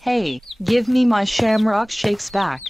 Hey, give me my shamrock shakes back.